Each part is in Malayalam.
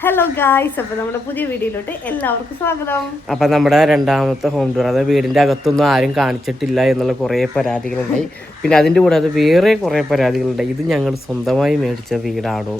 ഹലോ ഗായ്സ് അപ്പൊ നമ്മുടെ പുതിയ വീഡിയോയിലോട്ട് എല്ലാവർക്കും സ്വാഗതം. അപ്പൊ നമ്മുടെ രണ്ടാമത്തെ ഹോം ടൂർ അതായത് വീടിന്റെ അകത്തൊന്നും ആരും കാണിച്ചിട്ടില്ല എന്നുള്ള കുറെ പരാതികളുണ്ടായി. പിന്നെ അതിന്റെ കൂടെ അത് വേറെ കുറെ പരാതികളുണ്ടായി. ഇത് ഞങ്ങൾ സ്വന്തമായി മേടിച്ച വീടാണോ?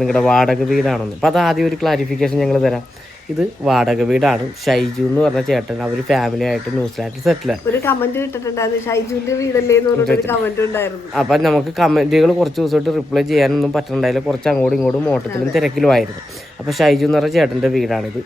നിങ്ങളുടെ വാടക വീടാണോ. അപ്പൊ അത് ആദ്യം ഒരു ക്ലാരിഫിക്കേഷൻ ഞങ്ങൾ തരാം. ഇത് വാടക വീടാണ്. ഷൈജു എന്ന് പറഞ്ഞ ചേട്ടൻ അവർ ഫാമിലി ആയിട്ട് ന്യൂസിലാൻഡിൽ സെറ്റിൽ ഒരു കമന്റ് കിട്ടിട്ടുണ്ടായിരുന്നു ഷൈജുവിന്റെ വീടല്ലേ എന്ന് പറഞ്ഞൊരു കമന്റ് ഉണ്ടായിരുന്നു. അപ്പം നമുക്ക് കമന്റുകൾ കുറച്ച് ദിവസമായിട്ട് റിപ്ലൈ ചെയ്യാനൊന്നും പറ്റുന്നുണ്ടായില്ല കുറച്ച് അങ്ങോട്ടും ഇങ്ങോട്ടും ഓട്ടത്തിലും തിരക്കിലുമായിരുന്നു. അപ്പോൾ ഷൈജു എന്ന് പറഞ്ഞ ചേട്ടന്റെ വീടാണിത്.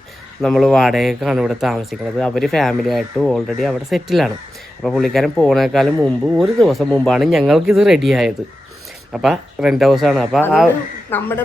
നമ്മൾ വാടകയ്ക്കാണ് ഇവിടെ താമസിക്കുന്നത്. അവർ ഫാമിലി ആയിട്ട് ഓൾറെഡി അവിടെ സെറ്റിലാണ് അപ്പോൾ പുള്ളിക്കാരൻ പോകുന്നേക്കാളും മുമ്പ് ഒരു ദിവസം മുമ്പാണ് ഇത് റെഡിയായത് അപ്പോൾ റെന്റ് ഹൗസാണ് അപ്പോൾ ആ നമ്മുടെ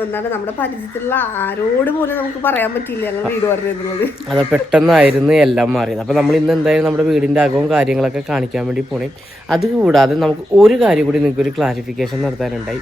എന്താണ് നമ്മുടെ പരിചയത്തിലുള്ള ആരോട് പോലും നമുക്ക് പറയാൻ പറ്റില്ല ഞങ്ങൾ വീട് പറഞ്ഞിരുന്നത് അത് പെട്ടെന്നായിരുന്നു എല്ലാം മാറിയത്. അപ്പോൾ നമ്മൾ ഇന്ന് എന്തായാലും നമ്മുടെ വീടിന്റെ അകവും കാര്യങ്ങളൊക്കെ കാണിക്കാൻ വേണ്ടി പോണേ. അത് കൂടാതെ നമുക്ക് ഒരു കാര്യം കൂടി നിങ്ങൾക്ക് ഒരു ക്ലാരിഫിക്കേഷൻ നടത്താനുണ്ടായി.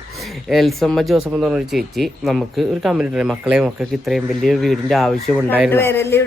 എൽസമ്മ ജോസഫ് എന്ന് പറഞ്ഞൊരു ചേച്ചി നമുക്ക് ഒരു കമന്റ് ഉണ്ടായി മക്കളെ മക്കൾക്ക് ഇത്രയും വലിയ വീടിന്റെ ആവശ്യം ഉണ്ടായിരുന്നു.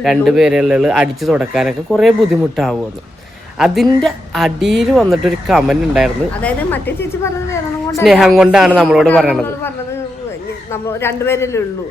രണ്ടുപേരുള്ള അടിച്ചു തുടക്കാനൊക്കെ കുറേ ബുദ്ധിമുട്ടാവുമെന്ന്. അതിന്റെ അടിയിൽ വന്നിട്ടൊരു കമന്റ് ഉണ്ടായിരുന്നു. അതായത് മറ്റേ ചേച്ചി പറഞ്ഞത് വേറെ സ്നേഹം കൊണ്ടാണ് നമ്മളോട് പറയണത്. നമ്മൾ രണ്ടുപേരല്ലേ ഉള്ളൂ.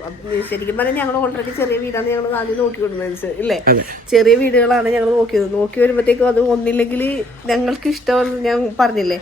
ശരിക്കും പറഞ്ഞാൽ ഞങ്ങൾ ഓൾറെഡി ചെറിയ വീടാണ് ഞങ്ങൾ ആദ്യം നോക്കിക്കൊടുന്നത് ഇല്ലേ? ചെറിയ വീടുകളാണ് ഞങ്ങൾ നോക്കിയത്. നോക്കി വരുമ്പോഴത്തേക്കും അത് ഒന്നില്ലെങ്കിൽ ഞങ്ങൾക്ക് ഇഷ്ടമെന്ന് ഞാൻ പറഞ്ഞില്ലേ?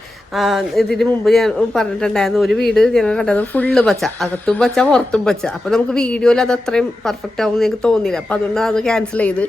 ഇതിന് മുമ്പ് ഞാൻ പറഞ്ഞിട്ടുണ്ടായിരുന്നു ഒരു വീട് ഞങ്ങൾ കണ്ടത് ഫുള്ള് പച്ച അകത്തും പച്ച പുറത്തും പച്ച. അപ്പൊ നമുക്ക് വീഡിയോയിൽ അത് അത്രയും പെർഫെക്റ്റ് ആവും എനിക്ക് തോന്നിയില്ല. അപ്പൊ അതുകൊണ്ട് അത് ക്യാൻസൽ ചെയ്ത്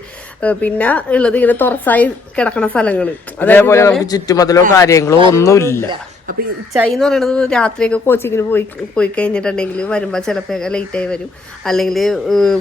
പിന്നെ ഉള്ളത് ഇങ്ങനെ തുറസായി കിടക്കണ സ്ഥലങ്ങൾ. അതേപോലെ നമുക്ക് ചുറ്റുമതിലോ കാര്യങ്ങളോ ഒന്നുമില്ല. അപ്പൊ ഈ ചൈ എന്ന് പറയുന്നത് രാത്രിയൊക്കെ കോച്ചിങ്ങിന് പോയി പോയി കഴിഞ്ഞിട്ടുണ്ടെങ്കിൽ വരുമ്പോൾ ചിലപ്പോ ലേറ്റ് ആയി വരും. അല്ലെങ്കിൽ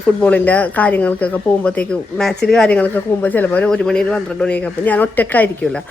ഫുട്ബോളിന്റെ കാര്യങ്ങൾക്കൊക്കെ പോകുമ്പോഴത്തേക്ക് മാച്ചിന് കാര്യങ്ങളൊക്കെ പോകുമ്പോൾ ചിലപ്പോൾ ഒരു മണി ഒരു പന്ത്രണ്ട് മണിയൊക്കെ അപ്പൊ ഞാൻ ഒറ്റക്കായിരിക്കുമല്ലോ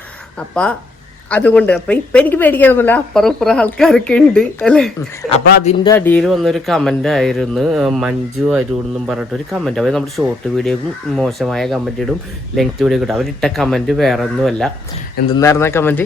അപ്പൊ അതുകൊണ്ട് അപ്പൊ ഇപ്പൊ എനിക്ക് പേടിക്കാനൊന്നുമില്ല. അപ്പുറം ഇപ്പുറം ആൾക്കാരൊക്കെ ഉണ്ട് അല്ലേ? അപ്പൊ അതിന്റെ അടിയിൽ വന്നൊരു കമന്റ് ആയിരുന്നു മഞ്ജു അരുൺ എന്നും പറഞ്ഞിട്ട് ഒരു കമന്റ് അവർ നമ്മുടെ ഷോർട്ട് വീഡിയോക്കും മോശമായ കമന്റ് ഇടും ലെങ്ത് വീഡിയോ കിട്ടും അവരിട്ട കമന്റ് വേറെ ഒന്നുമല്ല എന്തെന്നായിരുന്ന കമന്റ്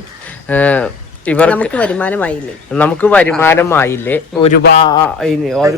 ഇവർ നമുക്ക് വരുമാനമായില്ലേ? നമുക്ക് വരുമാനമായില്ലേ? ഒരുപാട്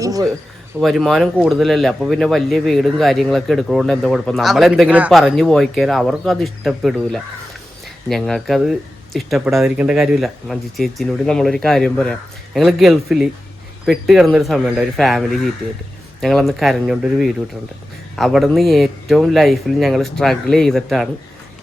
വരുമാനം കൂടുതലല്ലേ? അപ്പൊ പിന്നെ വലിയ വീടും കാര്യങ്ങളൊക്കെ എടുക്കണോണ്ട് എന്താ കുഴപ്പം? നമ്മളെന്തെങ്കിലും പറഞ്ഞു പോയിക്കാൻ അവർക്ക് അത് ഇഷ്ടപ്പെടൂല. ഞങ്ങൾക്കത് ഇഷ്ടപ്പെടാതിരിക്കേണ്ട കാര്യമില്ല. മഞ്ജു ചേച്ചിനോട് നമ്മളൊരു കാര്യം പറയാം. ഞങ്ങൾ ഗൾഫിൽ പെട്ട് കിടന്നൊരു സമയമുണ്ട്. ഒരു ഫാമിലി ചീറ്റ് ചെയ്തിട്ട് ഞങ്ങളന്ന് കരഞ്ഞുകൊണ്ട് ഒരു വീട് വിട്ടിട്ടുണ്ട്. അവിടെ നിന്ന് ഏറ്റവും ലൈഫിൽ ഞങ്ങൾ സ്ട്രഗിൾ ചെയ്തിട്ടാണ്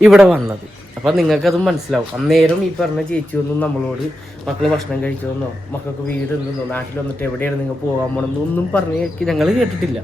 ഇവിടെ വന്നത്. അപ്പം നിങ്ങൾക്കത് മനസ്സിലാവും. അന്നേരം ഈ പറഞ്ഞ ചേച്ചി ഒന്നും നമ്മളോട് മക്കൾ ഭക്ഷണം കഴിക്കുമെന്നോ മക്കൾക്ക് വീട് എന്തെന്നോ നാട്ടിൽ വന്നിട്ട് എവിടെയാണ് നിങ്ങൾ പോകാൻ പോകണമെന്നോ ഒന്നും പറഞ്ഞ് ഞങ്ങൾ കേട്ടിട്ടില്ല.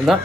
എന്നാൽ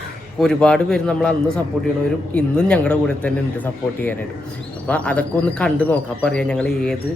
ഒരുപാട് പേര് നമ്മൾ അന്ന് സപ്പോർട്ട് ചെയ്യണവരും ഇന്നും ഞങ്ങളുടെ കൂടെ തന്നെ ഉണ്ട് സപ്പോർട്ട് ചെയ്യാനായിട്ട്. അപ്പോൾ അതൊക്കെ ഒന്ന് കണ്ടു നോക്കാം. അപ്പോൾ അറിയാം ഞങ്ങൾ ഏത്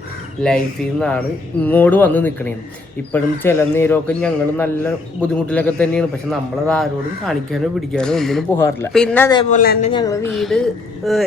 ലൈഫിൽ നിന്നാണ് ഇങ്ങോട്ട് വന്ന് നിൽക്കണേന്ന് ഇപ്പോഴും ചില നേരമൊക്കെ ഞങ്ങൾ നല്ല ബുദ്ധിമുട്ടിലൊക്കെ തന്നെയാണ്. പക്ഷെ നമ്മളത് ആരോടും കാണിക്കാനോ പിടിക്കാനോ ഒന്നിനും പോകാറില്ല. പിന്നെ അതേപോലെ തന്നെ ഞങ്ങൾ വീട്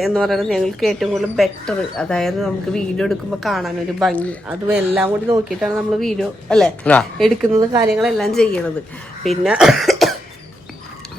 എന്ന് പറയുന്നത് ഞങ്ങൾക്ക് ഏറ്റവും കൂടുതൽ ബെറ്റർ അതായത് നമുക്ക് വീഡിയോ എടുക്കുമ്പോൾ കാണാൻ ഒരു ഭംഗി. അതും എല്ലാം കൂടി നോക്കിയിട്ടാണ് നമ്മൾ വീഡിയോ അല്ലേ? എടുക്കുന്നത് കാര്യങ്ങളെല്ലാം ചെയ്യണത്. പിന്നെ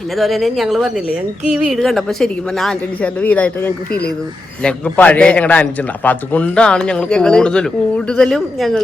പിന്നെ അതുപോലെ തന്നെ ഞങ്ങൾ പറഞ്ഞില്ലേ ഞങ്ങൾക്ക് ഈ വീട് കണ്ടപ്പോൾ ശരിക്കും പറഞ്ഞാൽ ആന്റണി സാറിന്റെ വീടായിട്ട് ഞങ്ങൾക്ക് ഫീൽ ചെയ്തത് ഞങ്ങൾക്ക് പഴയ ഞങ്ങളുടെ അനുജുണ്ട് അപ്പൊ അതുകൊണ്ടാണ് ഞങ്ങൾ കൂടുതലും കൂടുതലും ഞങ്ങൾ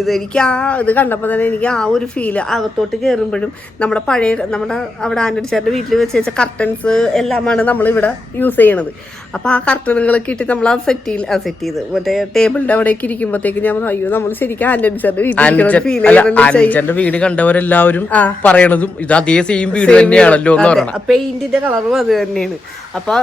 ഇത് എനിക്ക് ആ ഇത് കണ്ടപ്പോൾ തന്നെ എനിക്ക് ആ ഒരു ഫീൽ അകത്തോട്ട് കയറുമ്പോഴും നമ്മുടെ പഴയ നമ്മുടെ അവിടെ സാറിന്റെ വീട്ടിൽ വെച്ച് വെച്ച കർട്ടൻസ് എല്ലാമാണ് നമ്മൾ ഇവിടെ യൂസ് ചെയ്യണത്. അപ്പോൾ ആ കർട്ടനുകളൊക്കെ ഇട്ട് നമ്മൾ ആ സെറ്റ് ചെയ്ത് സെറ്റ് ചെയ്ത്. മറ്റേ ടേബിളിന്റെ അവിടേക്ക് ഇരിക്കുമ്പോഴത്തേക്ക് ഞാൻ അയ്യോ നമ്മൾ ശരിക്കും ചേട്ടന്റെ വീട്ടിൽ ഫീൽ ചെയ്യുന്നുണ്ട് വീട് കണ്ടവരെല്ലാവരും. പറയണതും ഇത് അതേ സെയിം വീട് തന്നെയാണല്ലോ എന്ന് പറയണം പെയിന്റിന്റെ കളറും അത് തന്നെയാണ്. അപ്പൊ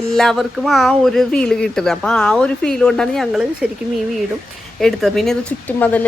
എല്ലാവർക്കും ആ ഒരു ഫീൽ കിട്ടുന്നത്. അപ്പോൾ ആ ഒരു ഫീൽ കൊണ്ടാണ് ഞങ്ങൾ ശരിക്കും ഈ വീടും എടുത്തത്. പിന്നെ ഇത് ചുറ്റും മതിൽ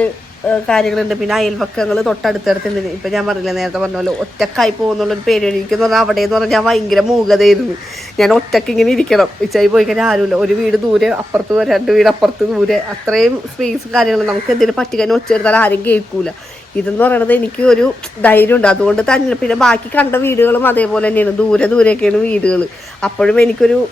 കാര്യങ്ങളുണ്ട്. പിന്നെ അയൽപക്കങ്ങൾ തൊട്ടടുത്തടുത്തുണ്ട് ഇപ്പം ഞാൻ പറഞ്ഞില്ല നേരത്തെ പറഞ്ഞ പോലെ ഒറ്റക്കായി പോകുന്നുള്ളൊരു പേര് എനിക്കെന്ന് പറഞ്ഞാൽ അവിടെ എന്ന് പറഞ്ഞാൽ ഞാൻ ഭയങ്കര മൂകതയായിരുന്നു. ഞാൻ ഒറ്റയ്ക്ക് ഇങ്ങനെ ഇരിക്കണം. ഉച്ചയായി പോയി കഴിഞ്ഞാൽ ആരുമില്ല. ഒരു വീട് ദൂരെ അപ്പുറത്ത് രണ്ട് വീട് അപ്പുറത്ത് ദൂരെ. അത്രയും സ്പേസും കാര്യങ്ങളും നമുക്ക് എന്തെങ്കിലും പറ്റിക്കാൻ ഒച്ചെടുത്താൽ ആരും കേൾക്കൂല. ഇതെന്ന് പറയണത് എനിക്ക് ഒരു ധൈര്യമുണ്ട്. അതുകൊണ്ട് തന്നെ പിന്നെ ബാക്കി കണ്ട വീടുകളും അതേപോലെ തന്നെയാണ്. ദൂരെ ദൂരെയൊക്കെയാണ് വീടുകൾ അപ്പോഴും എനിക്കൊരു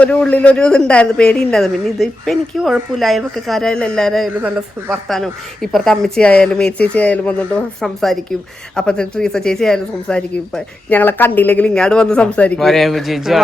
ഒരു ഉള്ളിലൊരു ഇതുണ്ടായിരുന്നു പേടി ഉണ്ടായിരുന്നു പിന്നെ ഇത് ഇപ്പം എനിക്ക് കുഴപ്പമില്ല. അയൽവക്കക്കാരായാലും എല്ലാവരായാലും നല്ല വർത്താനം. ഇപ്പുറത്തെ അമ്മച്ചി ആയാലും മേച്ചേച്ചി ചേച്ചി ആയാലും വന്നിട്ട് സംസാരിക്കും. അപ്പുറത്തെ ട്രീസ ചേച്ചി ആയാലും സംസാരിക്കും. ഇപ്പം ഞങ്ങളെ കണ്ടില്ലെങ്കിൽ ഇങ്ങോട്ട് വന്ന് സംസാരിക്കും.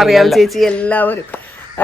അറിയാം ചേച്ചി എല്ലാവരും.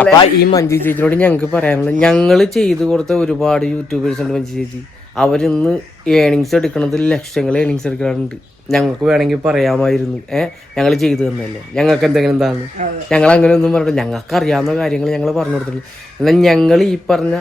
അപ്പൊ ഈ മഞ്ജു ചേച്ചിയോട് ഞങ്ങൾക്ക് പറയാനുള്ളത് ഞങ്ങൾ ചെയ്തു കൊടുത്ത ഒരുപാട് യൂട്യൂബേഴ്സ് ഉണ്ട് മഞ്ജു ചേച്ചി. അവരിന്ന് ഏണിങ്സ് എടുക്കണത് ലക്ഷങ്ങൾ ഏണിങ്സ് എടുക്കാറുണ്ട് ഞങ്ങൾക്ക് വേണമെങ്കിൽ പറയാമായിരുന്നു. ഏഹ് ഞങ്ങൾ ചെയ്തു തന്നല്ലേ ഞങ്ങൾക്ക് എന്തെങ്കിലും എന്താണ്? ഞങ്ങൾ അങ്ങനെ ഒന്നും പറഞ്ഞിട്ട് ഞങ്ങൾക്ക് അറിയാവുന്ന കാര്യങ്ങൾ ഞങ്ങൾ പറഞ്ഞു കൊടുത്തിട്ടുണ്ട്. എന്നാൽ ഞങ്ങൾ ഈ പറഞ്ഞ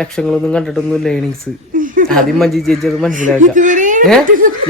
ലക്ഷങ്ങളൊന്നും കണ്ടിട്ടൊന്നുമില്ല ഏണിങ്സ് ആദ്യം മഞ്ജി ചേച്ചി അത് മനസ്സിലാക്കുക.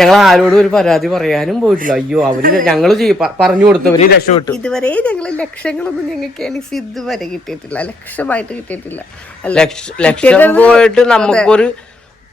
ഞങ്ങൾ ആരോടും ഒരു പരാതി പറയാനും പോയിട്ടില്ല. അയ്യോ അവർ ഞങ്ങൾ പറഞ്ഞു കൊടുത്തവര് രക്ഷപ്പെട്ടു. ഇതുവരെ ഞങ്ങൾ ലക്ഷങ്ങളൊന്നും ഞങ്ങൾക്ക് ഏണിങ്സ് ഇതുവരെ കിട്ടിയിട്ടില്ല. ലക്ഷമായിട്ട് കിട്ടിയിട്ടില്ല. ലക്ഷ ലക്ഷം പോയിട്ട് നമുക്കൊരു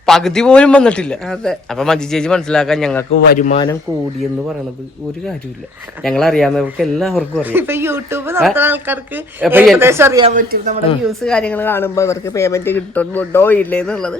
പകുതി പോലും വന്നിട്ടില്ല. അതെ. അപ്പൊ മഞ്ജു ചേച്ചി മനസ്സിലാക്കാൻ ഞങ്ങൾക്ക് വരുമാനം കൂടിയെന്ന് പറയണത് ഒരു കാര്യമില്ല ഞങ്ങൾ അറിയാവുന്നവർക്ക് എല്ലാവർക്കും അറിയാം. ഇപ്പൊ യൂട്യൂബ് നടത്തുന്ന ആൾക്കാർക്ക് ഏകദേശം അറിയാൻ പറ്റും. നമ്മുടെ വ്യൂസ് കാര്യങ്ങൾ കാണുമ്പോൾ അവർക്ക് പേയ്മെന്റ് കിട്ടുന്നുണ്ടോ ഇല്ലേ എന്നുള്ളത്.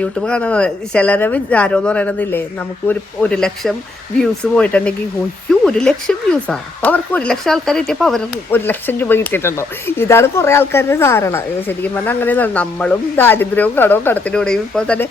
യൂട്യൂബ് കാണുന്ന ചിലരെ വിചാരം എന്ന് പറയണതില്ലേ? നമുക്ക് ഒരു ഒരു ലക്ഷം വ്യൂസ് പോയിട്ടുണ്ടെങ്കിൽ ഒയ്യോ ഒരു ലക്ഷം വ്യൂസാ അപ്പൊ അവർക്ക് ഒരു ലക്ഷം ആൾക്കാർ കിട്ടിയപ്പോൾ അവർക്ക് ഒരു ലക്ഷം രൂപ കിട്ടിയിട്ടുണ്ടോ? ഇതാണ് കുറെ ആൾക്കാരുടെ ധാരണ. ശരിക്കും പറഞ്ഞാൽ അങ്ങനെ നമ്മളും ദാരിദ്ര്യവും കടവും കടത്തിലൂടെയും ഇപ്പോൾ തന്നെ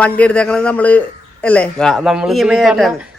വണ്ടി എടുത്തേക്കണത് നമ്മൾ അല്ലേ?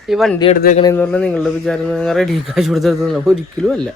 ഈ വണ്ടി എടുത്തേക്കണെന്ന് പറഞ്ഞാൽ നിങ്ങളുടെ വിചാരം റെഡി കാശ് കൊടുത്തെടുത്തല്ല ഒരിക്കലും അല്ല.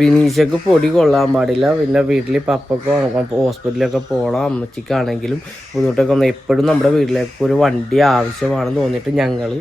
ബിനീഷക്ക് പൊടി കൊള്ളാൻ പാടില്ല. പിന്നെ വീട്ടിൽ പപ്പൊക്കെ ഹോസ്പിറ്റലിലൊക്കെ പോകണം അമ്മച്ചിക്കാണെങ്കിലും ബുദ്ധിമുട്ടൊക്കെ വന്നാൽ എപ്പോഴും നമ്മുടെ വീട്ടിലേക്ക് ഒരു വണ്ടി ആവശ്യമാണെന്ന് തോന്നിയിട്ട് ഞങ്ങൾ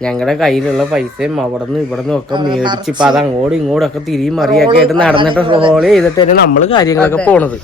ഞങ്ങളുടെ കയ്യിലുള്ള പൈസയും അവിടെ നിന്ന് ഇവിടെ നിന്നും ഒക്കെ മേടിച്ച് ഇപ്പം അത് അങ്ങോട്ടും ഇങ്ങോട്ടും ഒക്കെ തിരിയും മറിയൊക്കെ ആയിട്ട് നടന്നിട്ട് റോൾ ചെയ്തിട്ട് തന്നെ നമ്മൾ കാര്യങ്ങളൊക്കെ പോണത്.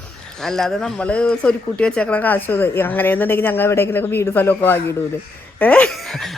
അല്ലാതെ നമ്മൾ സ്വരുക്കൂട്ടി വെച്ചേക്കണ കാശ് അങ്ങനെയെന്നുണ്ടെങ്കിൽ ഞങ്ങൾ എവിടെയെങ്കിലും വീട് സ്ഥലമൊക്കെ വാങ്ങിയിടൂൽ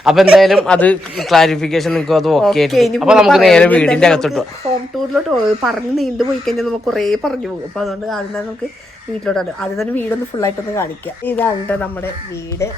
അപ്പൊ എന്തായാലും അത് ക്ലാരിഫിക്കേഷൻ നിങ്ങൾക്ക് അത് ഓക്കെ അപ്പൊ നമുക്ക് നേരെ വീടിന്റെ അകത്തോട്ട്. ഹോം ടൂറിലോട്ട് പറഞ്ഞ് നീണ്ടു പോയി കഴിഞ്ഞാൽ നമുക്ക് കുറേ പറഞ്ഞു പോകും. അപ്പൊ അതുകൊണ്ട് ആദ്യം തന്നെ നമുക്ക് വീട്ടിലോട്ടാണ്. ആദ്യം തന്നെ വീടൊന്ന് ഫുള്ളായിട്ടൊന്ന് കാണിക്കാം. ഇതാണ് നമ്മുടെ വീട്.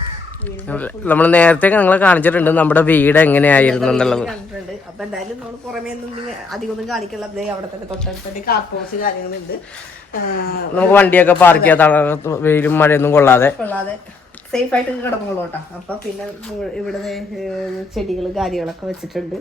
നമ്മൾ നേരത്തെ ഞങ്ങളെ കാണിച്ചിട്ടുണ്ട് നമ്മുടെ വീട് എങ്ങനെയായിരുന്നു എന്നുള്ളത്. അപ്പൊ എന്തായാലും നമ്മൾ പുറമേ അധികം ഒന്നും കാണിക്കല്ല ദേ അവിടെ തന്നെ തൊട്ടടുത്ത് കാർപോസ് കാര്യങ്ങളുണ്ട്. നമുക്ക് വണ്ടിയൊക്കെ പാർക്ക് ചെയ്യാത്ത വെയിലും മഴയൊന്നും കൊള്ളാതെ. കൊള്ളാതെ. സേഫ് ആയിട്ട് കിടന്നോളൂട്ടാ അപ്പൊ പിന്നെ ഇവിടുത്തെ ഇവിടെ ചെടികൾ കാര്യങ്ങളൊക്കെ വെച്ചിട്ടുണ്ട്.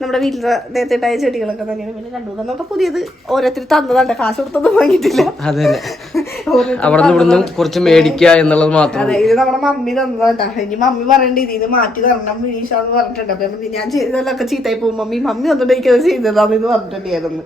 നമ്മുടെ വീട്ടിലെ നേരത്തെ ഉണ്ടായ ചെടികളൊക്കെ തന്നെയാണ്. പിന്നെ കണ്ടു. നമുക്ക് പുതിയത് ഓരോരുത്തർ തന്നതാണ്ട്. കാശ് കൊടുത്തൊന്നും വാങ്ങിയിട്ടില്ല. അവിടെ നിന്ന് കുറച്ച് മേടിക്കുക എന്നുള്ളത് മാത്രം അതെ ഇത് നമ്മുടെ മമ്മി തന്നതാണ്ടാ. ഇനി മമ്മി പറയണ്ട ഇതിന് മാറ്റി തരണം വിനീഷാന്ന് പറഞ്ഞിട്ടുണ്ട്. അപ്പൊ ഞാൻ- ഞാൻ ചെയ്തതൊക്കെ ചീത്തായി പോകും. മമ്മി മമ്മി വന്നിട്ട് എനിക്കത് ചെയ്തതാന്ന് പറഞ്ഞിട്ടുണ്ടായിരുന്നു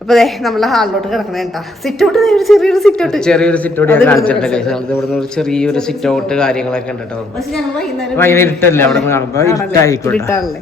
അപ്പൊ അതെ നമ്മളെ ഹാളിലോട്ട് കിടക്കണേ കേട്ടാ സിറ്റ് ഔട്ട് ഒരു ചെറിയൊരു സിറ്റ് ഔട്ട് ചെറിയൊരു ഞാൻ കാണിച്ചിട്ടുണ്ട് ഇവിടുന്ന് ഒരു ചെറിയൊരു സിറ്റ്ഔട്ട് കാര്യങ്ങളൊക്കെ ഉണ്ട് കേട്ടോ. വൈകുന്നേരം ഇരുട്ടല്ലേ? അവിടെ നിന്ന് കാണുമ്പോ ഇരുട്ടായിക്കോട്ടെ.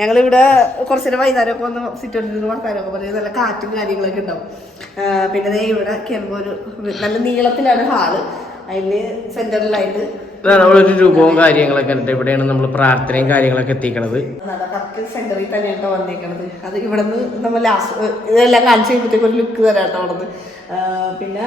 ഞങ്ങളിവിടെ കുറച്ചു നേരം വൈകുന്നേരമൊക്കെ ഒന്ന് സിറ്റ് ഔട്ടിൽ നിന്ന് വർത്താനൊക്കെ പറഞ്ഞ് നല്ല കാറ്റും കാര്യങ്ങളൊക്കെ ഉണ്ടാവും. പിന്നെ ദേ ഇവിടെ കയറുമ്പോൾ ഒരു നല്ല നീളത്തിലാണ് ഹാൾ. അതിന് സെന്ററിലായിട്ട് നമ്മളൊരു രൂപവും കാര്യങ്ങളൊക്കെ ഉണ്ട്. ഇവിടെയാണ് നമ്മൾ പ്രാർത്ഥനയും കാര്യങ്ങളൊക്കെ എത്തിക്കണത്. സെന്ററിൽ വന്നേക്കണത്. അത് ഇവിടെ നിന്ന് നമ്മൾ ലാസ്റ്റ് ഇതെല്ലാം കാണിച്ചു കഴിയുമ്പോഴത്തേക്ക് ഒരു ലുക്ക് തരാട്ടോ അവിടെ പിന്നെ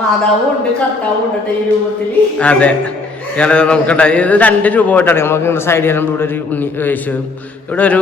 മാതാവും ഉണ്ട് കർത്താവും ഉണ്ട് ഈ രൂപത്തിൽ. അതെ. ഞാനത് നമുക്കുണ്ട് ഇത് രണ്ട് രൂപമായിട്ടാണ്. നമുക്ക് സൈഡിൽ ഇവിടെ ഒരു ഉണ്ണി ഇവിടെ ഒരു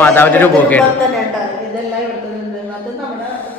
മാതാവിന്റെ രൂപമൊക്കെ ഉണ്ട് തന്നെ കേട്ടോ. ഇതെല്ലാം ഇവിടുത്തെ ഉണ്ട്. അത്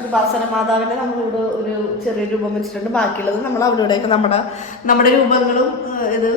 നമ്മുടെ കൃപാസന മാതാവിന്റെ നമ്മളിവിടെ ഒരു ചെറിയ രൂപം വെച്ചിട്ടുണ്ട്. ബാക്കിയുള്ളത് നമ്മൾ അവരുടെയൊക്കെ നമ്മുടെ നമ്മുടെ രൂപങ്ങളും ഇത്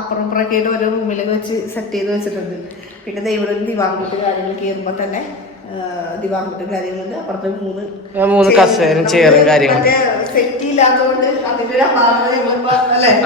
അപ്പുറം അപ്പുറമൊക്കെ ആയിട്ട് ഓരോ റൂമിലൊക്കെ വെച്ച് സെറ്റ് ചെയ്ത് വെച്ചിട്ടുണ്ട്. പിന്നെ ദൈവം ഒരു ദിവാങ്കുട്ട് കാര്യങ്ങൾ കയറുമ്പോൾ തന്നെ ദിവാങ്കുട്ടും കാര്യങ്ങളുണ്ട്. അപ്പുറത്തെ മൂന്ന് മൂന്ന് കസേരയും ചെയറും കാര്യങ്ങളും.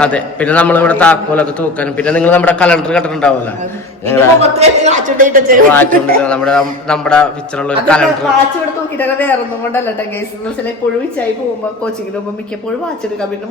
അതെ. പിന്നെ നമ്മൾ നമ്മളിവിടെ താക്കോലൊക്കെ തൂക്കാനും പിന്നെ നിങ്ങൾ നമ്മുടെ കലണ്ടർ കണ്ടിട്ടുണ്ടാവുമല്ലോ? നമ്മുടെ നമ്മുടെ പിക്ചറുള്ള ഒരു കലണ്ടർ. വാച്ച് ഇവിടെ തൂക്കിട്ടൊക്കെ വേറെ ഒന്നും കൊണ്ടല്ല കേട്ടോ കേസ് എന്ന് എപ്പോഴും വിച്ചായി പോകുമ്പോ കോച്ചിങ്ങിന് പോകുമ്പോ മിക്കപ്പോഴും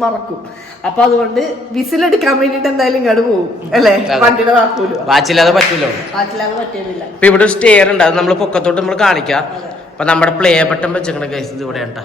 മറക്കും. അപ്പൊ അതുകൊണ്ട് വിസിലെടുക്കാൻ വേണ്ടിട്ട് എന്തായാലും ഇങ്ങോട്ട് പോകും അല്ലേ? വണ്ടിയുടെ വാക്കൂല വാച്ചില്ലാതെ പറ്റൂലോ? ഇപ്പൊ ഇവിടെ ഒരു സ്റ്റെയർ ഉണ്ട്. അത് നമ്മൾ പൊക്കത്തോട്ട് നമ്മൾ കാണിക്കാം. അപ്പൊ നമ്മുടെ പ്ലേ ബട്ടൺ വെച്ചിട്ടുണ്ട് കേസ് ഇത് ഇവിടെ ഉണ്ടാ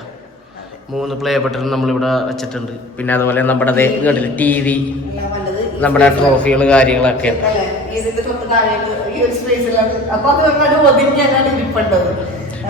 മൂന്ന് പ്ലേ ബട്ടൺ നമ്മളിവിടെ വെച്ചിട്ടുണ്ട്. പിന്നെ അതുപോലെ നമ്മുടെ കണ്ടില്ലേ ടി വി നമ്മുടെ ട്രോഫികൾ കാര്യങ്ങളൊക്കെ.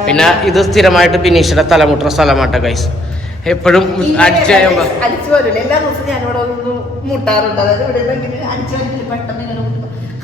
പിന്നെ ഇത് സ്ഥിരമായിട്ട് ബിനീഷിന്റെ തലമുട്ട സ്ഥലമാട്ടോ ഗൈസ് എപ്പോഴും അടിച്ചു എല്ലാ ദിവസവും ഞാനിവിടെ ഒന്ന് മുട്ടാറുണ്ട്. അതായത് ഇവിടെ എന്തെങ്കിലും അടിച്ചു വരില്ല പെട്ടെന്ന് ഇങ്ങനെ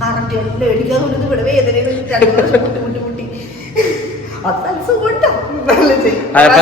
കറണ്ട് എല്ലാം എടുക്കാൻ കൊണ്ടത് ഇവിടെ വേദനയിൽ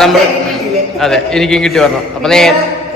നമ്മൾ? അതെ എനിക്കും കിട്ടി പറഞ്ഞു അപ്പൊ പിന്നെ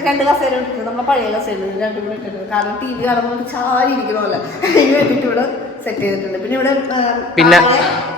രണ്ട് കസേര ഇട്ടിട്ടുണ്ട് നമ്മളെ പഴയ കസേര രണ്ടും കൂടെ ഇട്ടിട്ടുണ്ട് കാരണം ടി വി കാണുമ്പോൾ ചാരി ഇരിക്കുന്ന പോലെ. ഇവിടെ സെറ്റ് ചെയ്തിട്ടുണ്ട്. പിന്നെ ഇവിടെ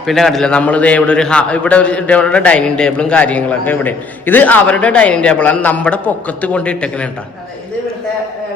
പിന്നെ കണ്ടില്ല. നമ്മളിത് ഇവിടെ ഒരു ഇവിടെ ഒരു ഇവിടെ ഡൈനിങ് ടേബിളും കാര്യങ്ങളൊക്കെ ഇവിടെ. ഇത് അവരുടെ ഡൈനിങ് ടേബിളാണ്. നമ്മുടെ പൊക്കത്ത് കൊണ്ട് ഇട്ടേക്കണേട്ടാ ഇത്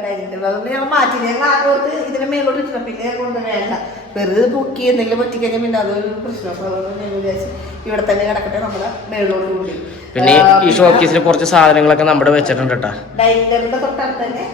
ഡൈനിങ് ടേബിൾ അതുകൊണ്ട് ഞങ്ങൾ മാറ്റി. ഞങ്ങൾ ആദ്യത്ത് ഇതിന് മേലോട്ട് ഇട്ടില്ല പിന്നെ കൊണ്ട് വേണ്ട. വെറുതെ പൊക്കി എന്തെങ്കിലും പറ്റിക്കഴിഞ്ഞാൽ പിന്നെ അതൊരു പ്രശ്നം. അപ്പൊ അതുകൊണ്ട് ഞങ്ങൾ വിചാരിച്ചു ഇവിടെ തന്നെ കിടക്കട്ടെ നമ്മുടെ മേളിലോട്ട് കൂടി. പിന്നെ ഈ ഷോക്കേസിൽ കുറച്ച് സാധനങ്ങളൊക്കെ നമ്മുടെ വെച്ചിട്ടുണ്ട് കേട്ടാ. ഡൈനിങ് ടേബിളിന്റെ തൊട്ടടുത്ത് തന്നെ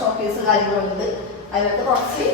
ഷോക്കേസ് കാര്യങ്ങളുണ്ട്. അതിനകത്ത് കുറച്ച്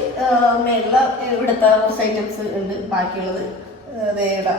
മേളിൽ ഇവിടുത്തെ കുറച്ച് ഐറ്റംസ് ഉണ്ട്. ബാക്കിയുള്ളത്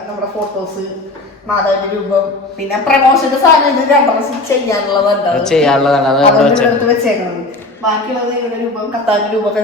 നമ്മുടെ ഫോട്ടോസ് മാതാവിന്റെ രൂപം പിന്നെ പ്രമോഷന്റെ സാധനം ഇത് രണ്ടു ചെയ്യാനുള്ളതുണ്ട്. അത് ചെയ്യാനുള്ളതാണ്. അത് ബാക്കിയുള്ളത് ഇവിടെ രൂപം രൂപമൊക്കെ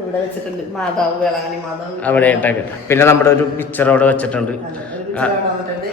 ഇവിടെ വെച്ചിട്ടുണ്ട്. മാതാവ് വേളാങ്കണി മാതാവ്. അവിടെ പിന്നെ നമ്മുടെ ഒരു പിക്ചർ അവിടെ വെച്ചിട്ടുണ്ട്.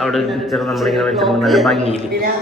അവിടെ ഒരു പിക്ചർ നമ്മളിങ്ങനെ വെച്ചിട്ടുണ്ട്. നല്ല ഭംഗിയിൽ. പിന്നെ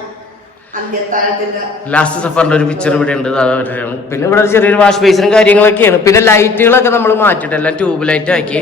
ലാസ്റ്റ് സഫറിന്റെ ഒരു പിക്ചർ ഇവിടെ ഉണ്ട്. അതാണ് അവരുടെയാണ് പിന്നെ ഇവിടെ ചെറിയൊരു വാഷ് ബേസിനും കാര്യങ്ങളൊക്കെയാണ്. പിന്നെ ലൈറ്റുകളൊക്കെ നമ്മൾ മാറ്റിയിട്ട് എല്ലാം ട്യൂബ് ലൈറ്റ് ആക്കി.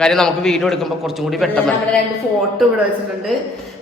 കാര്യം നമുക്ക് വീഡിയോ എടുക്കുമ്പോൾ കുറച്ചും കൂടി പെട്ടെന്ന് രണ്ട് ഫോട്ടോ ഇവിടെ വെച്ചിട്ടുണ്ട്.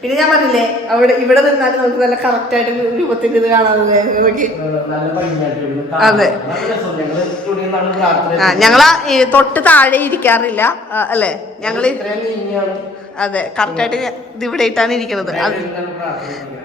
പിന്നെ ഞാൻ പറഞ്ഞില്ലേ അവിടെ ഇവിടെ നിന്നാലും നമുക്ക് നല്ല കറക്റ്റ് ആയിട്ട് രൂപത്തിന്റെ ഇത് കാണാതെ അതെ. ആ ഞങ്ങളാ തൊട്ട് താഴെ ഇരിക്കാറില്ല അല്ലെ? ഞങ്ങൾ അതെ കറക്റ്റ് ആയിട്ട് ഇത് ഇവിടെ ഇട്ടാണ് ഇരിക്കുന്നത്.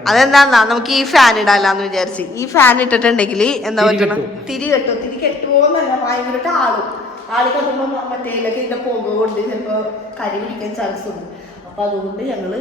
അതെന്താന്നാ നമുക്ക് ഈ ഫാൻ ഇടാലെന്ന് വിചാരിച്ച്. ഈ ഫാൻ ഇട്ടിട്ടുണ്ടെങ്കിൽ എന്താ പറ്റണം? തിരി കെട്ടോ. തിരി കെട്ടുമോന്നല്ല ഭയങ്കരമായിട്ട് ആളും. ആൾ കത്തുമ്പോ മറ്റേലൊക്കെ ഇതിന്റെ പുക കൊണ്ട് ചിലപ്പോ കരി പിടിക്കാൻ ചാൻസ് ഉണ്ട് അപ്പൊ അതുകൊണ്ട് ഞങ്ങൾ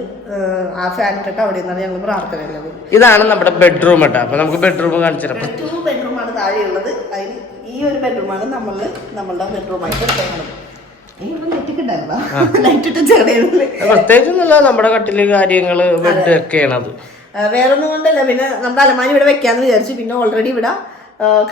ആ ഫാൻ അവിടെ നിന്നാണ് ഞങ്ങൾ പ്രാർത്ഥന ഇതാണ് നമ്മുടെ ബെഡ്റൂം കേട്ടോ അപ്പൊ നമുക്ക് ബെഡ്റൂം കാണിച്ചു ബെഡ്റൂം ആണ് ബെഡ്റൂമാണ് താഴെയുള്ളത്. അതിന് ഈ ഒരു ബെഡ്റൂമാണ് നമ്മൾ നമ്മളുടെ ബെഡ്റൂമായിട്ട് എടുക്കുന്നത് പ്രത്യേകിച്ചൊന്നുമില്ല. നമ്മുടെ കട്ടിൽ കാര്യങ്ങൾ ബെഡ് ഒക്കെയാണ് അത് വേറെ ഒന്നും കൊണ്ടല്ല. പിന്നെ നമ്മുടെ അലമാരി ഇവിടെ വെക്കാന്ന് വിചാരിച്ചു. പിന്നെ ഓൾറെഡി ഇവിടെ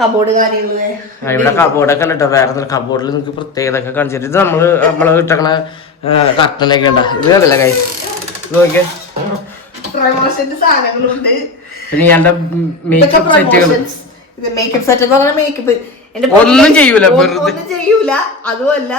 കബോർഡ് കാര്യങ്ങൾ. ഇവിടെ കബോർഡൊക്കെ ഉണ്ട് വേറെ കബോർഡിൽ നിങ്ങൾക്ക് പ്രത്യേകത ഒക്കെ കാണിച്ചിട്ട് ഇത് നമ്മൾ നമ്മൾ ഇട്ടക്കണ കർട്ടനൊക്കെ ഉണ്ടാ? ഇത് കണ്ടില്ല കൈ? ഇത് നോക്കിയേ. പ്രമോഷന്റെ സാധനങ്ങളുണ്ട്. പിന്നെ മേക്കപ്പ് സെറ്റുകൾ ഇത് മേക്കപ്പ് സെറ്റ് എന്ന് പറഞ്ഞാൽ മേക്കപ്പ് ഒന്നും ചെയ്യൂല, ഒന്നും- ചെയ്യൂല. അതുമല്ല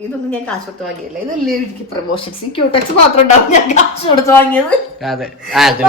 ഇതൊന്നും ഞാൻ കാശ് കൊടുത്ത് വാങ്ങിയല്ല ഇതല്ലേ എനിക്ക് പ്രൊമോഷൻസ് ക്യൂടെക്സ് മാത്രം ഉണ്ടാവും. ഞാൻ കാശ് കൊടുത്ത് വാങ്ങിയത്. അതെ.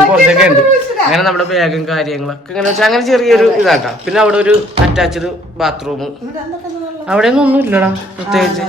കുറച്ചൊക്കെ ഉണ്ട്. അങ്ങനെ നമ്മുടെ ബാഗും കാര്യങ്ങളൊക്കെ ഇങ്ങനെ വെച്ചാൽ അങ്ങനെ ചെറിയൊരു ഇതാട്ടോ. പിന്നെ അവിടെ ഒരു അറ്റാച്ച്ഡ് ബാത്റൂം ഇവിടെ എന്തൊക്കെ അവിടെ ഒന്നും ഇല്ലടാ പ്രത്യേകിച്ച്.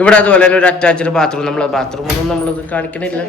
ഇവിടെ അതുപോലെ ഒരു അറ്റാച്ച്ഡ് ബാത്റൂം നമ്മൾ ബാത്റൂം ഒന്നും നമ്മളിത് കാണിക്കണില്ല.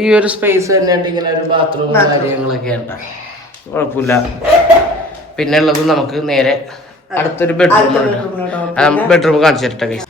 ഈ ഒരു സ്പേസ് തന്നെയായിട്ട് ഇങ്ങനെ ഒരു ബാത്റൂം കാര്യങ്ങളൊക്കെ ഉണ്ട്. കുഴപ്പമില്ല. പിന്നെ ഉള്ളത് നമുക്ക് നേരെ അടുത്തൊരു ബെഡ്റൂം ഉണ്ട്. ബെഡ്റൂം കാണിച്ചു തരട്ടെ guys.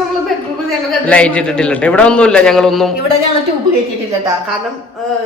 നമ്മൾ ബെഡ്റൂമിൽ ഞങ്ങൾ ലൈറ്റ് ഇട്ടിട്ടില്ല ട്ടോ. ഇവിടെ ഒന്നുമില്ല ഞങ്ങളൊന്നും. ഇവിടെ ഞങ്ങൾ ട്യൂബ് കയറ്റിയിട്ടില്ല കാരണം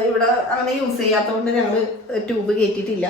ഇവിടെ അങ്ങനെ യൂസ് ചെയ്യാത്തതുകൊണ്ട് ഞങ്ങൾ ട്യൂബ് കയറ്റിയിട്ടില്ല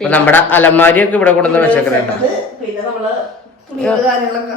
ഇപ്പൊ നമ്മുടെ അലമാരിയൊക്കെ ഇവിടെ കൊണ്ടുവന്ന് വെച്ചേക്കുന്നുണ്ട് പിന്നെ നമ്മൾ തുണികൾ കാര്യങ്ങളൊക്കെ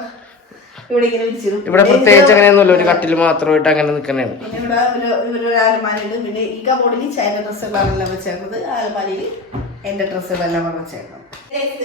ഇവിടെ ഇങ്ങനെ വിരിച്ചിടും ഇവിടെ പ്രത്യേകിച്ച് അങ്ങനെയൊന്നുമില്ല ഒരു കട്ടിൽ മാത്രമായിട്ട് അങ്ങനെ നിൽക്കുന്നതാണ് പിന്നെ ഇവിടെ ഒരു ഇവരൊരു അലമാരയുണ്ട് പിന്നെ ഈ കബോർഡിൽ വെച്ചേക്കുന്നത് അലമാരിയിൽ എന്റെ ഡ്രസ്സുകളെല്ലാം വെച്ചേക്കുന്നത്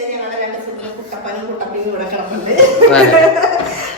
ഞങ്ങളുടെ രണ്ട് സുഹൃത്തുക്കൾ കുട്ടപ്പനും കുട്ടപ്പനും ഇവിടെ കിടപ്പുണ്ട്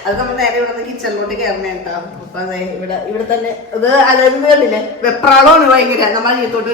അത് നമ്മൾ നേരെ ഇവിടെ നിന്ന് കിച്ചണിലോട്ട് കയറണേ കേട്ടോ അപ്പൊ അതെ ഇവിടെ ഇവിടെ തന്നെ ഇത് അതായത് കണ്ടില്ലേ വെപ്രാളമാണ് ഭയങ്കര നമ്മൾ അരിയത്തോട്ട്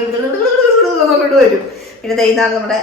കൊണ്ട് വരും പിന്നെ ദേ ഇതാണ് നമ്മുടെ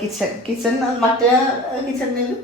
കിച്ചൺ കിച്ചൺ മറ്റേ കിച്ചണിലും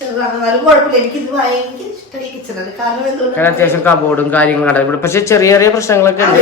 ചെറുതാണ്. എന്നാലും കുഴപ്പമില്ല. എനിക്കിത് ഭയങ്കര ഇഷ്ടമായി കിച്ചണാണ് കാരണം എന്തുകൊണ്ട് അത്യാവശ്യം കബോർഡും കാര്യങ്ങളും ഇവിടെ പക്ഷെ ചെറിയ ചെറിയ പ്രശ്നങ്ങളൊക്കെ ഉണ്ട്.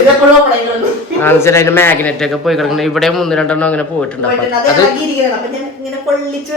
അതിന്റെ മാഗ്നറ്റ് ഒക്കെ പോയി കിടക്കണം ഇവിടെ ഒന്ന് രണ്ടെണ്ണം അങ്ങനെ പോയിട്ടുണ്ട്. അത് ഇളകിയിരിക്കുകയാണ്. അപ്പൊ ഞാൻ ഇങ്ങനെ പൊള്ളിച്ച്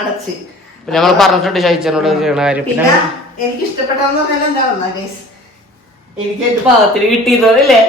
അടച്ച്. ഞങ്ങൾ പറഞ്ഞിട്ടുണ്ട് ശൈച്ചനോട് ചെയ്യണ കാര്യം. പിന്നെ പിന്നെ എനിക്ക് ഇഷ്ടപ്പെട്ടെന്ന് പറഞ്ഞാൽ എന്താണെന്നാ എനിക്ക് എന്റെ പാകത്തിന് കിട്ടിയതല്ലേ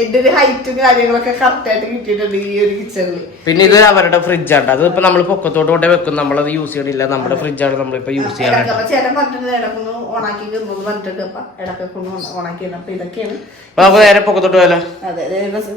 എന്റെ ഒരു ഹൈറ്റും കാര്യങ്ങളൊക്കെ കറക്റ്റ് ആയിട്ട് കിട്ടിയിട്ടുണ്ട് ഈ ഒരു കിച്ചണിൽ പിന്നെ ഇത് അവരുടെ ഫ്രിഡ്ജാണ് അത് ഇപ്പൊ നമ്മൾ പൊക്കത്തോട്ട് കൊണ്ടേ വെക്കും. നമ്മളത് യൂസ് ചെയ്യണില്ല. നമ്മുടെ ഫ്രിഡ്ജാണ് നമ്മളിപ്പോ യൂസ് ചെയ്യാൻ ചേട്ടൻ പറഞ്ഞിട്ടുണ്ട് ഇടക്കൊന്ന് ഓണാക്കി കിട്ടുന്നത് പറഞ്ഞിട്ടുണ്ട്. അപ്പൊ ഇടക്കൊക്കെ ഒന്ന് ഓണാക്കി ഇടണം അപ്പൊ ഇതൊക്കെയാണ്. അപ്പൊ നമുക്ക് നേരെ പൊക്കത്തോട്ട് പോയാലോ? അതെ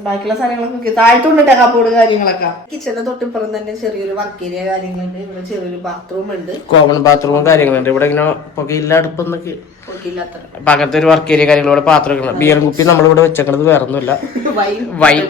ബാക്കിയുള്ള സാധനങ്ങളൊക്കെ താഴ്ത്തുണ്ട് കപ്പോട് കാര്യങ്ങളൊക്കെ. കിച്ചണിന്റെ തൊട്ടിപ്പുറം തന്നെ ചെറിയൊരു വർക്കേരിയ കാര്യങ്ങളുണ്ട്. ഇവിടെ ചെറിയൊരു ബാത്റൂം ഉണ്ട്. കോമൺ ബാത്റൂമും കാര്യങ്ങളുണ്ട് ഇവിടെ ഇങ്ങനെ പുകയില്ല അടുപ്പൊന്നൊക്കെ. അപ്പൊ അങ്ങനത്തെ ഒരു വർക്ക് ഏരിയ കാര്യങ്ങൾ ഇവിടെ പാത്രം ബിയറും ബിയർ കുപ്പി നമ്മളിവിടെ വെച്ചേക്കണത് വേറെ ഒന്നുമില്ല വൈൻ വൈൻ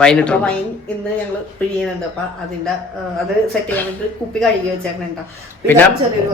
വൈൻ വൈൻ ഇന്ന് ഞങ്ങൾ പിഴിയുന്നുണ്ട്. അപ്പൊ അതിന്റെ അത് സെറ്റ് ചെയ്യാൻ വേണ്ടി കുപ്പി കഴുകി വെച്ചേക്കണുണ്ടോ പിന്നെ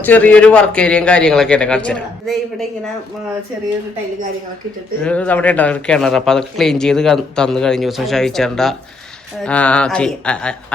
ചെറിയൊരു വർക്ക് ഏരിയയും കാര്യങ്ങളൊക്കെ ആയിട്ട് കാണിച്ചു ദേ ഇവിടെ ഇങ്ങനെ ചെറിയൊരു ടൈലും കാര്യങ്ങളൊക്കെ ഇട്ടിട്ട് നമ്മുടെ അവിടെ ഉണ്ടാകും കിണർ അപ്പൊ അതൊക്കെ ക്ലീൻ ചെയ്ത് തന്നു കഴിഞ്ഞ ദിവസം ഷായിച്ചേണ്ട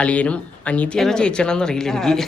അളിയനും അനിയത്തിയാണോ ചേച്ചിയാണെന്ന് അറിയില്ല എനിക്ക്.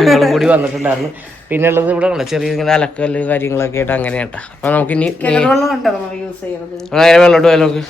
ഞങ്ങളും കൂടി വന്നിട്ടുണ്ടായിരുന്നു. പിന്നെ ഉള്ളത് ഇവിടെ ഉള്ള ചെറിയ ഇങ്ങനെ അലക്കൽ കാര്യങ്ങളൊക്കെ ആയിട്ട് അങ്ങനെ കേട്ടാ അപ്പൊ നമുക്ക് ഇനി നേരെ വെള്ളോട്ട് പോയാലോക്ക്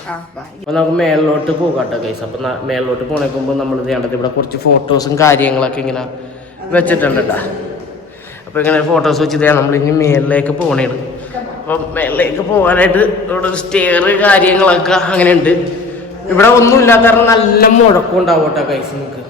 അപ്പൊ നമുക്ക് മേളിലോട്ട് പോകാട്ടോ കൈസ് അപ്പൊ മേളിലോട്ട് പോണേക്കുമ്പോ നമ്മൾ ചെയ്യേണ്ടത് ഇവിടെ കുറച്ച് ഫോട്ടോസും കാര്യങ്ങളൊക്കെ ഇങ്ങനെ വെച്ചിട്ടുണ്ട് കേട്ടാ അപ്പൊ ഇങ്ങനെ ഫോട്ടോസ് വെച്ചിട്ട് നമ്മൾ ഇനി മേളിലേക്ക് പോണേണ്. അപ്പൊ മേളിലേക്ക് പോകാനായിട്ട് ഇവിടെ സ്റ്റെയർ കാര്യങ്ങളൊക്കെ അങ്ങനെ ഉണ്ട് ഇവിടെ ഒന്നുമില്ല കാരണം നല്ല മുഴക്കം ഉണ്ടാവട്ടെ കൈസ് നമുക്ക്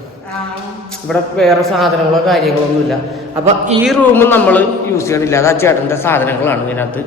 ഇവിടെ വേറെ സാധനങ്ങളോ കാര്യങ്ങളൊന്നുമില്ല അപ്പൊ ഈ റൂം നമ്മൾ യൂസ് ചെയ്യണില്ല. അത് ആ ചേട്ടന്റെ സാധനങ്ങളാണ് ഇതിനകത്ത്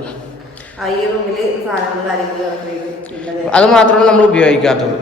അത് മാത്രമാണ് നമ്മൾ ഉപയോഗിക്കാത്തത്.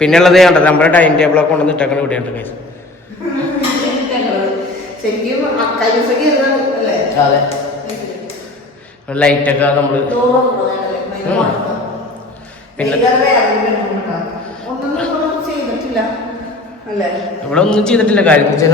പിന്നെ ഉള്ളത് കണ്ടത് നമ്മുടെ ഡൈനിങ് ടേബിളൊക്കെ കൊണ്ടുവന്ന് ഇട്ടേക്കണ ഇവിടെയുണ്ട് കൈസ് അതെ. ലൈറ്റൊക്കെ നമ്മൾ പിന്നെ ഒന്നും നമ്മൾ ചെയ്തിട്ടില്ല. കാര്യം വെച്ചാൽ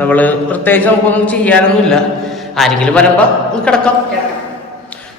നമ്മൾ പ്രത്യേകിച്ച് നമുക്കൊന്നും ചെയ്യാനൊന്നുമില്ല. ആരെങ്കിലും വരുമ്പോ കിടക്കാം.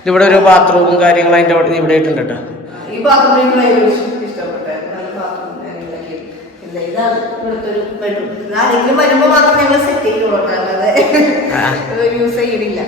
ഇവിടെ ഒരു ബാത്റൂമും കാര്യങ്ങളും അതിന്റെ അവിടെ ഇവിടെ ഇട്ടുണ്ട് കേട്ടോ. ആരെങ്കിലും വരുമ്പോ മാത്രം ഞങ്ങൾ സെറ്റ് ചെയ്തോളാം അല്ലാതെ യൂസ് ചെയ്യണില്ല.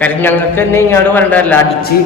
കാര്യം ഞങ്ങൾക്ക് തന്നെ ഇങ്ങോട്ട് വരണ്ടല്ല അടിച്ച്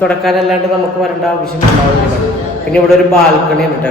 തുടക്കാനല്ലാണ്ട് നമുക്ക് വരേണ്ട ആവശ്യം ഉണ്ടാവില്ല. പിന്നെ ഇവിടെ ഒരു ബാൽക്കണി ഉണ്ട്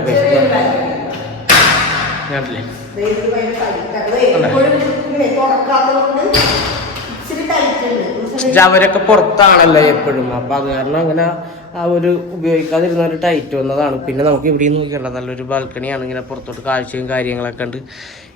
അവരൊക്കെ പുറത്താണല്ലോ എപ്പോഴും. അപ്പൊ അത് കാരണം അങ്ങനെ ആ ഒരു ഉപയോഗിക്കാതിരുന്ന ഒരു ടൈറ്റ് വന്നതാണ്. പിന്നെ നമുക്ക് ഇവിടെ നോക്കിയല്ല നല്ലൊരു ബാൽക്കണിയാണ്. ഇങ്ങനെ പുറത്തോട്ട് കാഴ്ചയും കാര്യങ്ങളൊക്കെ ഉണ്ട്.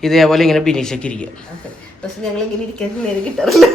ഇതേപോലെ ഇങ്ങനെ ബിനീഷൊക്കെ ഇരിക്കുക. പക്ഷെ ഞങ്ങൾ ഇങ്ങനെ ഇരിക്കാൻ നേരം കിട്ടാറില്ല.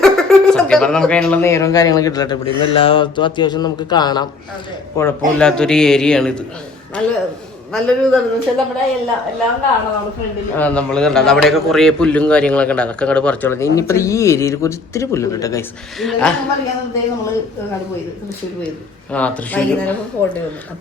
സത്യം പറഞ്ഞാൽ നമുക്ക് അതിനുള്ള നേരവും കാര്യങ്ങളും കിട്ടില്ല ഇവിടെ നിന്ന് എല്ലാത്തും അത്യാവശ്യം നമുക്ക് കാണാം. കുഴപ്പമില്ലാത്തൊരു ഏരിയ ആണ് ഇത് നല്ല നല്ലൊരു നമ്മൾ കണ്ടത് അവിടെയൊക്കെ കുറേ പുല്ലും കാര്യങ്ങളൊക്കെ ഉണ്ട്. അതൊക്കെ അങ്ങോട്ട് പറിച്ചോളൂ. ഇനിയിപ്പോ ഈ ഏരിയയിൽ ഒരു ഇത്തിരി പുല്ലുണ്ട് കേട്ടോ പോയത് ആ തൃശ്ശൂർ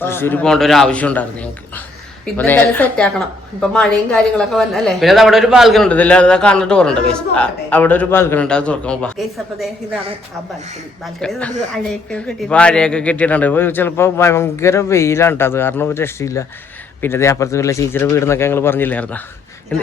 തൃശ്ശൂർ പോകേണ്ട ഒരു ആവശ്യം ഉണ്ടായിരുന്നു ഞങ്ങൾക്ക്. പിന്നെ സെറ്റ് ആക്കണം. ഇപ്പൊ മഴയും കാര്യങ്ങളൊക്കെ വന്നല്ലേ പിന്നെ അവിടെ ഒരു ബാൽക്കൺ ഉണ്ട്. കാണുന്നിട്ട് പോറുണ്ട് ഗൈസ് അവിടെ ഒരു ബാൽക്കൺ ഉണ്ട്. അത് തുറക്കാൻ വാഴയൊക്കെ കെട്ടിയിട്ടുണ്ട്. ചിലപ്പോ ഭയങ്കര വെയിലാണ് അത് കാരണം ഒരു രക്ഷയില്ല. പിന്നെ അപ്പുറത്ത് വല്ല ചേച്ചിയുടെ വീട് എന്നൊക്കെ ഞങ്ങൾ പറഞ്ഞില്ലായിരുന്ന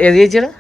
ഏത് ചേച്ചിയുടെ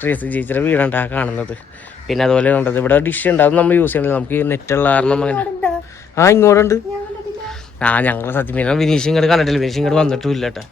ട്രീസ് ചേച്ചിയുടെ വീടുണ്ട് ആ കാണുന്നത്. പിന്നെ അതുപോലെ ഉണ്ടത്. ഇവിടെ ഡിഷ് ഉണ്ട്. അത് നമ്മൾ യൂസ് ചെയ്യണില്ല. നമുക്ക് നെറ്റുള്ള കാരണം അങ്ങനെ. ആ ഇങ്ങോട്ടുണ്ട്? ആ ഞങ്ങൾ സത്യം പിന്നെ വിനീഷ് ഇങ്ങോട്ട് കണ്ടിട്ടില്ല. വിനീഷ് ഇങ്ങോട്ട് വന്നിട്ടും ഇല്ല കേട്ടോ.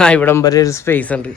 ആ ഇവിടം വരെ ഒരു സ്പേസ് ഉണ്ട്.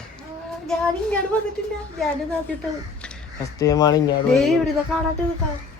ഞാൻ ഇങ്ങോട്ട് വന്നിട്ടില്ല ഞാൻ നോക്കിട്ടത് ഫസ്റ്റ് ടൈമാണ് ഇങ്ങോട്ട്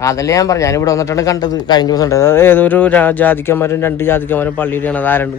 അതല്ലേ ഞാൻ പറഞ്ഞു. ഞാനിവിടെ വന്നിട്ടാണ് കണ്ടത്. കഴിഞ്ഞ ദിവസം ഉണ്ട് ഏതൊരു ജാതിക്കന്മാരും രണ്ട് ജാതിക്കന്മാരും പള്ളിയിലാണ് അത് ആരണ്ട്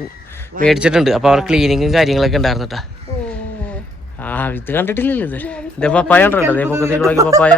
മേടിച്ചിട്ടുണ്ട്. അപ്പൊ അവർ ക്ലീനിങ്ങും കാര്യങ്ങളൊക്കെ ഉണ്ടായിരുന്നു കേട്ടാ. ആ ഇത് കണ്ടിട്ടില്ലല്ലോ ഇത്? ഇതേ പപ്പായ ഉണ്ടോ ഇതേ പൊക്കത്തിൽ പപ്പായ.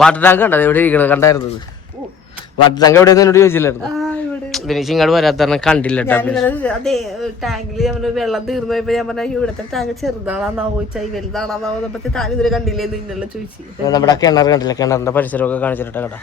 വാട്ടർ ടാങ്ക് കണ്ടത് എവിടെ ഇരിക്കണത്? കണ്ടായിരുന്നത് വാട്ടർ ടാങ്ക് എവിടെ എന്നോട് ചോദിച്ചില്ലായിരുന്നു. ഫിനിഷിംഗ് ഇങ്ങോട്ട് വരാത്ത കണ്ടില്ല അതെ ടാങ്കിൽ വെള്ളം തീർന്നു പോയപ്പോ ഞാൻ പറഞ്ഞ ഇവിടത്തെ ടാങ്ക് ചെറുതാണെന്നാ ചോദിച്ചാൽ വലുതാണെന്നാവോ താൻ എന്നുള്ള ചോദിച്ചു. നമ്മുടെ കിണർ കണ്ടില്ല? കിണറിന്റെ പരിസരമൊക്കെ കാണിച്ചിട്ടാ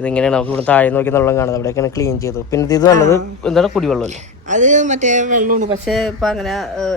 ഇതിങ്ങനെയാണ് നമുക്ക് ഇവിടെ താഴെ നോക്കി എന്നുള്ള കാണുന്നത്. അവിടെയൊക്കെയാണ് ക്ലീൻ ചെയ്തു. പിന്നെ ഇത് വന്നത് എന്താണ്? കുടിവെള്ളമല്ലേ? അത് മറ്റേ വെള്ളമാണ്. പക്ഷെ ഇപ്പൊ അങ്ങനെ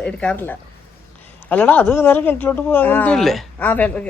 എടുക്കാറില്ല. അല്ലടാ അത് നേരെ കിണറ്റിലോട്ട് പോകാനില്ലേ ആ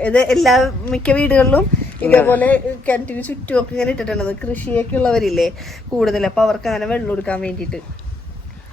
ഇത് എല്ലാ മിക്ക വീടുകളിലും ഇതേപോലെ കിണറ്റിന് ചുറ്റുമൊക്കെ ഇങ്ങനെ ഇട്ടിട്ടുള്ളത്. കൃഷിയൊക്കെ ഉള്ളവരില്ലേ കൂടുതൽ അപ്പൊ അവർക്ക് അങ്ങനെ വെള്ളം കൊടുക്കാൻ വേണ്ടിയിട്ട്.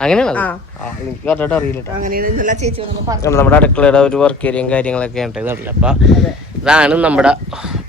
അങ്ങനെയാണ്. എനിക്ക് അറിയില്ല നമ്മുടെ അടുക്കളയുടെ ഒരു വർക്ക് ഏരിയയും കാര്യങ്ങളൊക്കെ ഉണ്ട്. ഇതല്ല അപ്പൊ ഇതാണ് നമ്മുടെ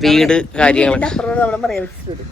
വീട് കാര്യങ്ങൾ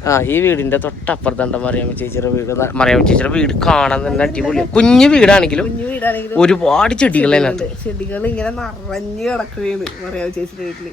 ആ ഈ വീടിന്റെ തൊട്ടപ്പുറത്തുണ്ട് മറിയാമ്മ ചേച്ചിയുടെ വീട്. മറിയാമ്മ ചേച്ചിയുടെ വീട് കാണാൻ തന്നെ അടിപൊളി കുഞ്ഞു വീടാണെങ്കിലും കുഞ്ഞു വീടാണെങ്കിലും ഒരുപാട് ചെടികൾ അതിനകത്ത്. ചെടികൾ ഇങ്ങനെ നിറഞ്ഞു കിടക്കുകയാണ് മറിയാമ ചേച്ചിയുടെ വീട്ടിൽ.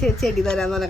ചെ- ചെടി തരാന്ന് പറഞ്ഞ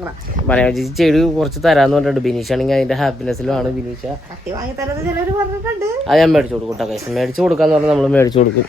മറിയാമ്മ ചേച്ചി ചെടി കുറച്ച് തരാന്ന് പറഞ്ഞിട്ടുണ്ട്. ബിനീഷാണെങ്കിൽ അതിന്റെ ഹാപ്പിനെസ്സിലുമാണ് ബിനീഷ. കട്ടി വാങ്ങി തരാന്ന് ചിലര് പറഞ്ഞിട്ടുണ്ട്. അത് ഞാൻ മേടിച്ചു കൊടുക്കും കേട്ടോ കൈസ്. മേടിച്ചു കൊടുക്കാന്ന് പറഞ്ഞാൽ നമ്മൾ മേടിച്ചു കൊടുക്കും.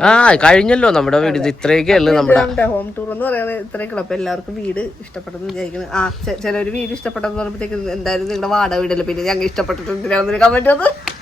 ആ. കഴിഞ്ഞല്ലോ നമ്മുടെ വീട്. ഇത് ഇത്രയൊക്കെ ഉള്ളു നമ്മുടെ ഹോം ടൂർ എന്ന് പറയുന്നത് ഇത്രയൊക്കെ അപ്പൊ എല്ലാവർക്കും വീട് ഇഷ്ടപ്പെട്ടെന്ന് വിചാരിക്കുന്നു. ആ ചിലർ വീട് ഇഷ്ടപ്പെട്ടെന്ന് പറയുമ്പോഴത്തേക്ക് എന്തായാലും നിങ്ങളുടെ വാടക വീടല്ലേ? പിന്നെ ഞങ്ങൾ ഇഷ്ടപ്പെട്ടിട്ടുണ്ടെന്ന് കമന്റ് വന്നു വാടക- അങ്ങനെയൊക്കെ വന്നിട്ടുണ്ടായിരുന്നു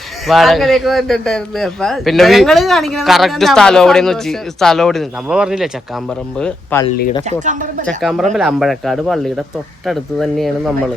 അപ്പൊ പിന്നെ കറക്റ്റ് സ്ഥലം എവിടെ വെച്ച് സ്ഥലം എവിടെ നമ്മൾ പറഞ്ഞില്ലേ ചക്കാമ്പറമ്പ് പള്ളിയുടെ തൊട്ട് ചക്കാമ്പറമ്പല്ല. അമ്പഴക്കാട് പള്ളിയുടെ തൊട്ടടുത്ത് തന്നെയാണ് നമ്മൾ.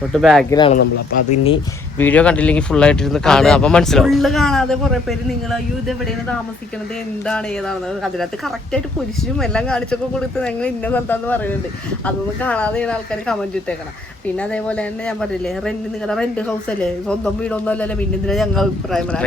തൊട്ട് ബാക്കിലാണ് നമ്മൾ. അപ്പൊ അത് ഇനി വീഡിയോ കണ്ടില്ലെങ്കിൽ ഫുൾ ആയിട്ട് ഇരുന്ന് കാണുക. അപ്പൊ മനസ്സിലാവും. ഫുള്ള് കാണാതെ കുറെ പേര് നിങ്ങൾ അയ്യോ ഇത് എവിടെയാണ് താമസിക്കുന്നത് എന്താണ്? ഏതാണെന്ന്? അതിനകത്ത് കറക്റ്റ് ആയിട്ട് കുരിശും എല്ലാം കാണിച്ചൊക്കെ കൊടുത്ത് ഞങ്ങൾ ഇന്ന സ്ഥലത്താന്ന് പറയുന്നുണ്ട്. അതൊന്നും കാണാതെ ആൾക്കാർ കമന്റ് ഇട്ടേക്കണം. പിന്നെ അതേപോലെ തന്നെ ഞാൻ പറഞ്ഞില്ലേ റെന്റ് നിങ്ങളുടെ റെന്റ് ഹൗസ് അല്ലേ? സ്വന്തം വീടൊന്നും അല്ലല്ലോ. പിന്നെ എന്തിനാ ഞങ്ങൾ അഭിപ്രായം പറയാം?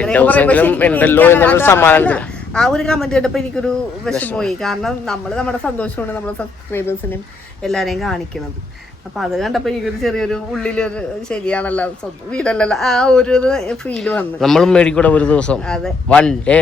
ആ ഒരു കമന്റ് കേട്ടപ്പോ എനിക്കൊരു വിഷമമായി. കാരണം നമ്മൾ നമ്മുടെ സന്തോഷമാണ് നമ്മുടെ സബ്സ്ക്രൈബേഴ്സിനും എല്ലാരെയും കാണിക്കുന്നത് അപ്പൊ അത് കണ്ടപ്പോ എനിക്കൊരു ചെറിയൊരു ഉള്ളിലൊരു ശരിയാണല്ലോ സ്വന്തം വീടല്ലല്ലോ ആ ഒരു ഫീൽ വന്നു. നമ്മൾ മേടിക്കൂടെ ഒരു ദിവസം. അതെ. വൺ ഡേ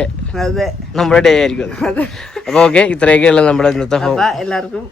അതെ. നമ്മുടെ ഡേ ആയിരിക്കും അതെ. അപ്പൊ ഓക്കെ ഇത്രയൊക്കെയുള്ള നമ്മുടെ ഇന്നത്തെ അപ്പൊ എല്ലാവർക്കും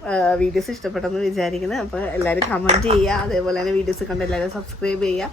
വീഡിയോസ് ഇഷ്ടപ്പെട്ടെന്ന് വിചാരിക്കുന്നത് അപ്പൊ എല്ലാവരും കമന്റ് ചെയ്യുക. അതേപോലെ തന്നെ വീഡിയോസ് കണ്ട് എല്ലാവരും സബ്സ്ക്രൈബ് ചെയ്യുക.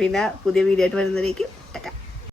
പിന്നെ പുതിയ വീഡിയോ ആയിട്ട് വരുന്നതിലേക്ക്